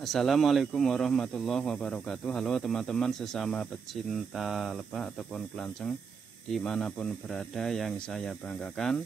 Assalamualaikum warahmatullahi wabarakatuh. Halo teman-teman sesama pecinta lebah ataupun kelanceng Di mana pun berada yang saya banggakan.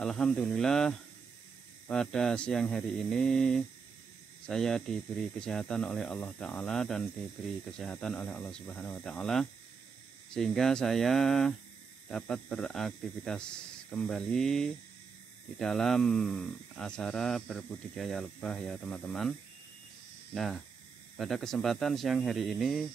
Alhamdulillah pada siang hari ini Saya diberi kesehatan oleh Allah Ta'ala Dan diberi kesehatan oleh Allah Subhanahu Wa Ta'ala Sehingga saya dapat beraktivitas kembali di dalam acara berbudidaya lebah ya teman-teman Nah, pada kesempatan siang hari ini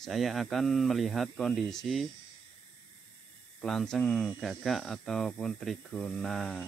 saya akan melihat kondisi kelanceng gagak ataupun trigona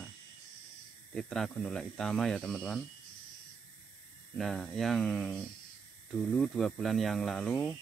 tetragonula itama ya teman-teman. Nah, yang dulu dua bulan yang lalu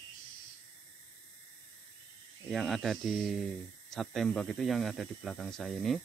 yang ada di cat tembok itu yang ada di belakang saya ini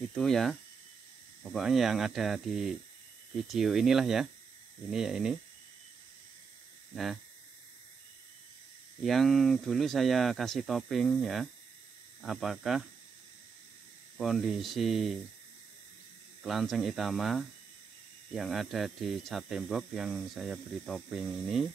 itu ya pokoknya yang ada di video inilah ya. Ini ya ini. Nah yang dulu saya kasih topping ya apakah kondisi kelanceng itama yang ada di cat tembok yang saya beri topping ini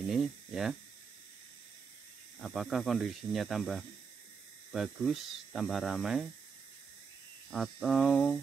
ini ya apakah kondisinya tambah bagus tambah ramai atau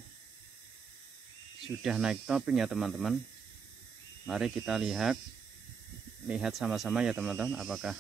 sudah naik topping ya teman-teman. Mari kita lihat lihat sama-sama ya teman-teman apakah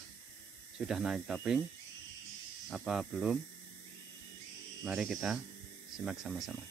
sudah naik topping apa belum. Mari kita simak sama-sama.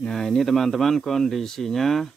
Nah ini teman-teman kondisinya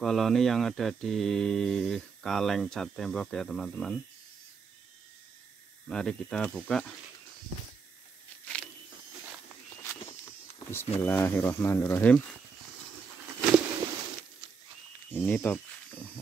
koloni yang ada di kaleng cat tembok ya teman-teman. Mari kita buka Bismillahirrahmanirrahim. Ini top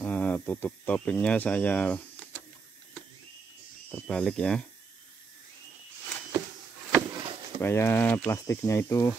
uh, tutup toppingnya saya terbalik ya. Supaya plastiknya itu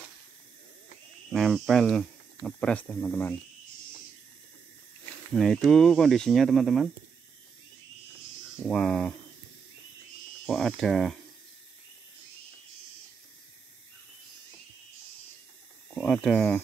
nempel ngepres teman-teman. Nah itu kondisinya teman-teman. Wah kok ada ada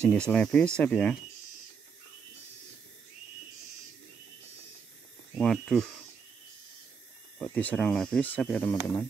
jenis levisep ya. Waduh. Kok diserang levisep ya teman-teman?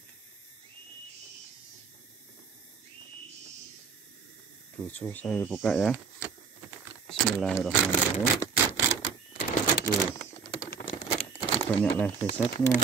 Tuh saya buka ya. Bismillahirrahmanirrahim. Tuh. Banyak levisepnya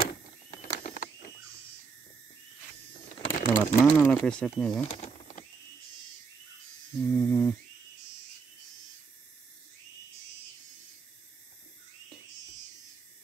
lewat mana levisepnya ya hmm.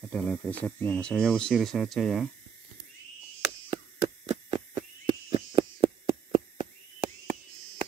ada live resepnya. Saya usir saja ya.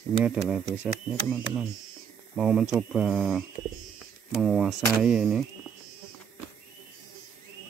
Ini ada live resepnya teman-teman. Mau mencoba menguasai ini.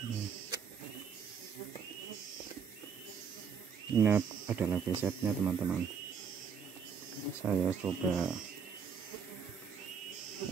Hmm. ini ada live resepnya teman-teman saya coba.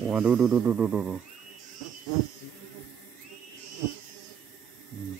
Waduh duh, duh, duh, duh, duh. Hmm.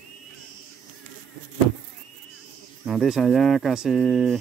nanti saya kasih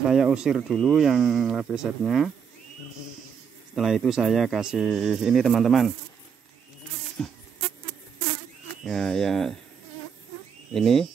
saya usir dulu yang lapisetnya setelah itu saya kasih ini teman-teman. Ya ya. Ini.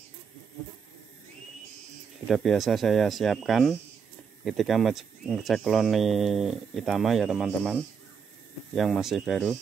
Sudah biasa saya siapkan ketika ngecek koloni itama ya teman-teman yang masih baru.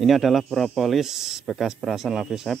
Ini adalah propolis bekas perasan lavisep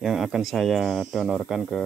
yang akan saya donorkan ke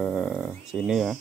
sini ya.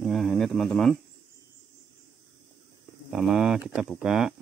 Nah ini teman-teman. Pertama kita buka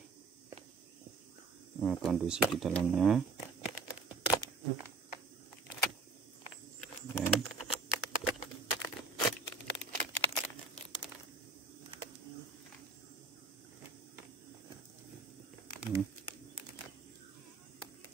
nah, kondisi di dalamnya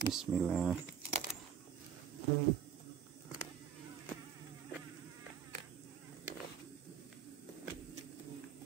Bismillah.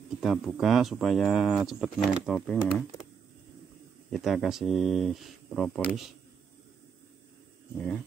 Kita buka supaya cepat naik topping ya kita kasih propolis. Ya.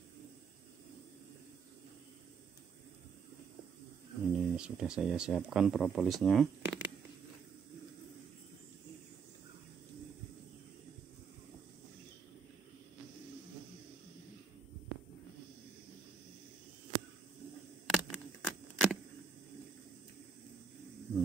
Ini sudah saya siapkan propolisnya.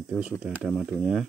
Itu sudah ada madunya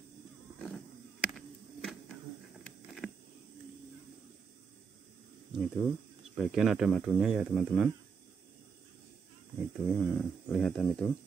itu sebagian ada madunya ya teman-teman. Itu kelihatan itu.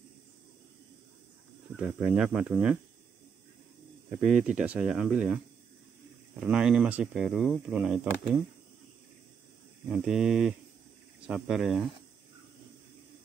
Sudah banyak madunya tapi tidak saya ambil ya. Karena ini masih baru belum naik topping. Nanti sabar ya.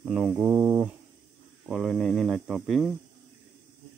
Menunggu koloni ini naik topping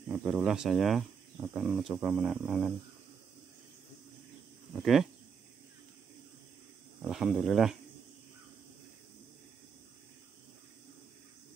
nah barulah saya akan mencoba menanam. Oke? Alhamdulillah.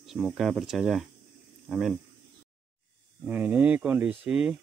Semoga berjaya. Amin. Nah ini kondisi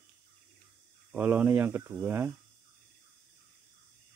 koloni yang kedua.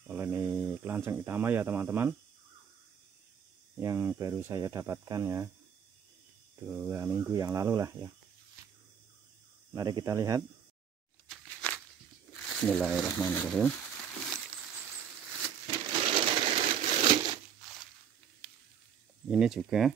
Koloni kelanceng utama ya teman-teman. Yang baru saya dapatkan ya. Dua minggu yang lalu lah ya Mari kita lihat. Bismillahirrahmanirrahim. Ini juga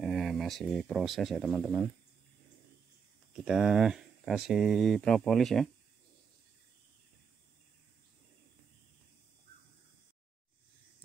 eh, masih proses ya teman-teman. Kita kasih propolis ya.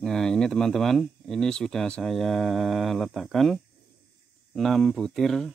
Nah ini teman-teman, ini sudah saya letakkan 6 butir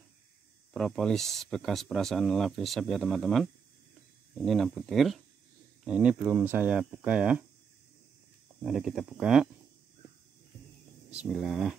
propolis bekas perasaan lavisap ya teman-teman. Ini 6 butir. Nah, ini belum saya buka ya. Mari kita buka. Bismillah.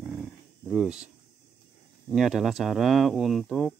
Nah terus. Ini adalah cara untuk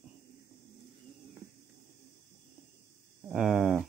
uh,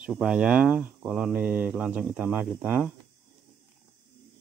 supaya koloni kelanceng itama kita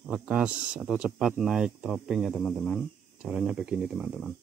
lekas atau cepat naik topping ya teman-teman caranya begini teman-teman.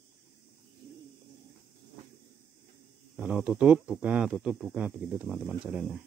Kalau tutup buka tutup buka begitu teman-teman caranya.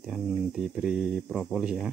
Dan diberi propolis ya.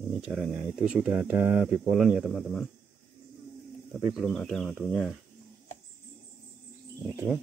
Ini caranya. Itu sudah ada bipolen ya teman-teman. Tapi belum ada madunya itu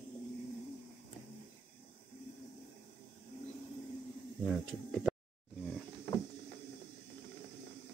ya kita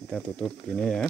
kita tutup gini ya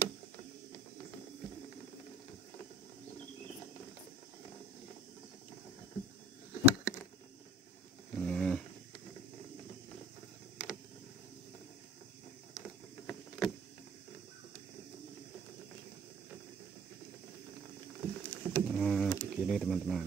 nah begini teman-teman.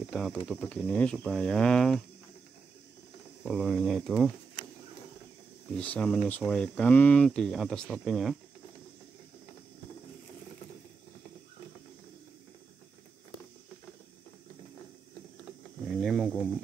Kita tutup begini supaya koloninya itu bisa menyesuaikan di atas topping ya. Ini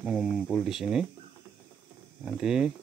mengumpul di sini. Nanti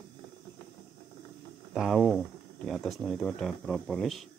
tahu di atasnya itu ada propolis.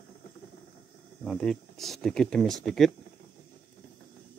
Nanti sedikit demi sedikit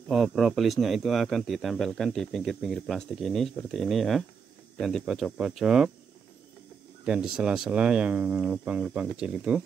propolisnya itu akan ditempelkan di pinggir-pinggir plastik ini seperti ini ya. Dan di pojok-pojok dan di sela-sela yang lubang-lubang kecil itu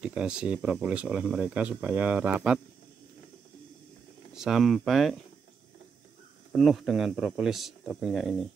dikasih propolis oleh mereka supaya rapat sampai penuh dengan propolis toppingnya ini.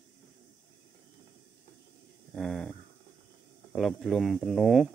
Nah, kalau belum penuh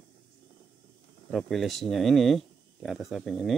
propolisnya ini di atas topping ini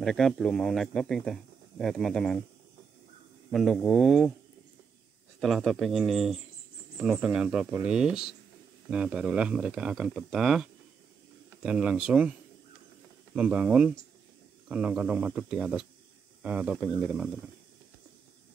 mereka belum mau naik topping ya teman-teman. Menunggu setelah topping ini penuh dengan propolis nah barulah mereka akan petah dan langsung membangun kantong-kantong madu di atas uh, topping ini teman-teman.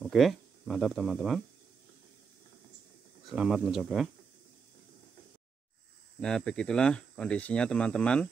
Oke mantap teman-teman. Selamat mencoba. Nah begitulah kondisinya teman-teman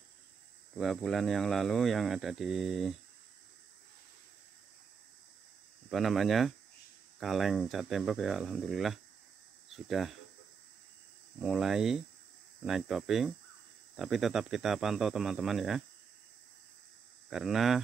dua bulan yang lalu yang ada di apa namanya kaleng cat tembok ya Alhamdulillah sudah mulai naik topping tapi tetap kita pantau teman-teman ya. Karena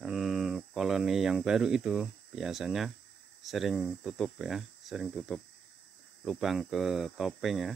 hmm, koloni yang baru itu biasanya sering tutup ya sering tutup lubang ke topping ya.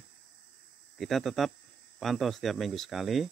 Kita tetap pantau setiap minggu sekali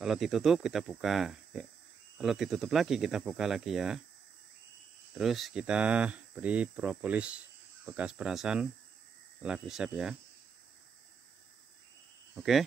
kalau ditutup kita buka. Kalau ditutup lagi kita buka lagi ya. Terus kita beri propolis bekas perasan lavisep ya. Oke.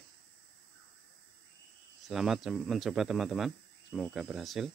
Selamat mencoba teman-teman. Semoga berhasil.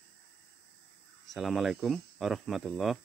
Assalamualaikum warahmatullahi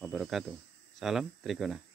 wabarakatuh. Salam Trigona